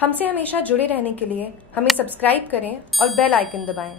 हमसे हमेशा जुड़े रहने के लिए हमें सब्सक्राइब करें और बेल आइकन दबाएँ।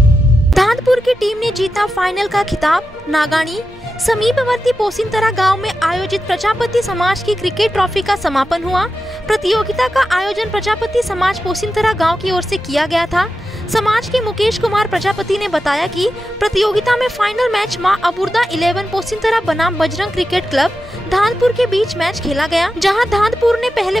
धानपुर की टीम ने जीता फाइनल का खिताब। नागानी समीपवर्ती पोसिंतरा गाँव में आयोजित प्रजापति समाज की क्रिकेट ट्रॉफी का समापन हुआ। प्रतियोगिता का आयोजन प्रजापति समाज पोसिंतरा गाँव की ओर से किया गया था। समाज के मुकेश कुमार प्रजापति ने बताया कि प्रतियोगिता में फाइनल मैच माँ अबुर्दा 11 पोसिंतरा बनाम बजरंग क्रिकेट क्लब धानपुर के बीच मैच खेला गया, जहाँ धानपुर ने पहले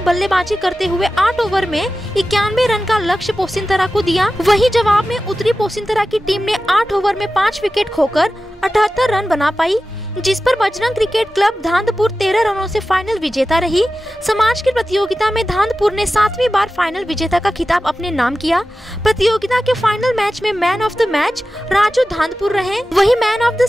बल्लेबाजी करते हुए आठ ओवर में इक्यानवे रन का लक्ष्य पोसिंतरा को दिया। वही जवाब में उत्तरी पोसिंतरा की टीम ने आठ ओवर में पाँच विकेट खोकर अठहत्तर रन बना पाई, जिस पर बजरंग क्रिकेट क्लब धांधपुर तेरह रनों से फाइनल विजेता रही। समाज की प्रतियोगिता में धांधपुर ने सातवीं बार फाइनल विजेता का खिताब अपने नाम किया। प्रतियोगिता के फाइनल मैच में man of the match Raju Dhandhpur रहे। वही man of the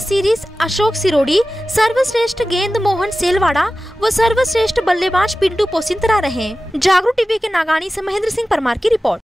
series Ashok Sirodi, सर्वश्रेष्ठ गेंद मोहन सेलवाड़ा व सर्वश्रेष्ठ बल्लेबाज पिंटू पोसिंतरा रहे। जागरूक टीवी के नागानी से महेंद्र सिंह परमार की रिपोर्ट।